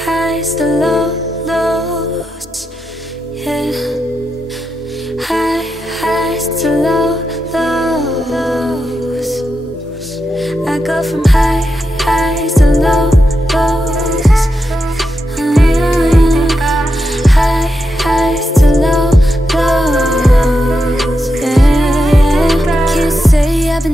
highs to low lows. Yeah, high highs to low lows. I go from high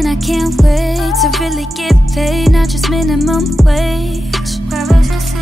And I can't wait to really get paid, not just minimum wage.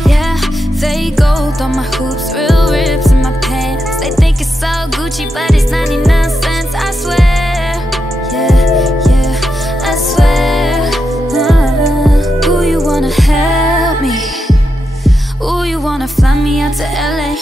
Yeah, fake gold on my hoops, real rips in my pants. They think it's all Gucci, but it's 99 cents, I swear. Yeah, yeah, I swear. Uh, you wanna help me? Ooh, you wanna fly me out to LA?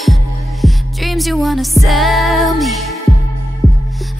Dreams you wanna sell me?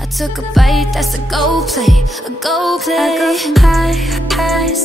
I took a bite, that's a go play, a go play. I go from high highs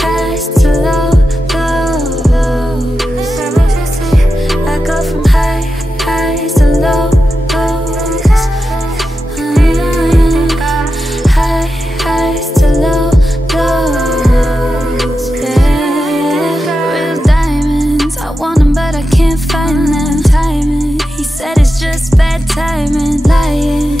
just. Lying,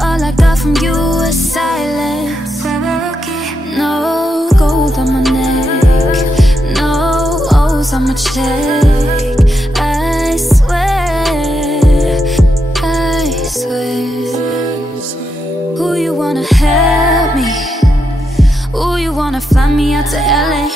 all I got from you was silence. No gold on my neck, no O's on my check. I swear, I swear. Who you wanna help me? Who you wanna fly me out to LA?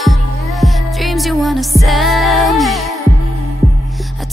Dreams you wanna sell me.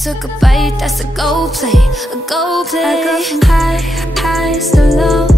Took a bite, that's a go play, a go play. I go from high highs to low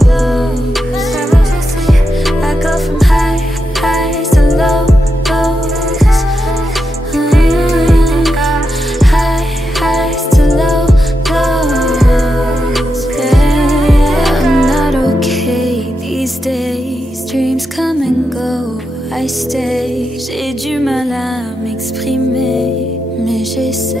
I stay. J'ai du mal à m'exprimer, mais j'essaie.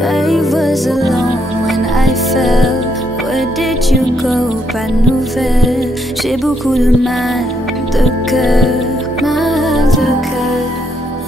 I was alone when I fell. Where did you go? Pas de nouvelles. J'ai beaucoup de mal de cœur, mal de cœur.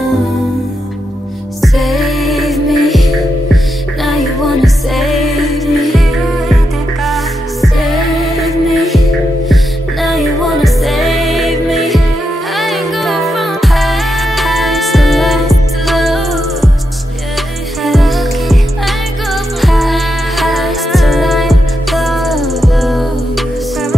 Mm. Save me. Now you wanna save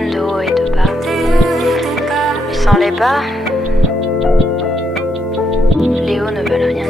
de hauts et de bas. Sans les bas, les hauts ne veulent rien.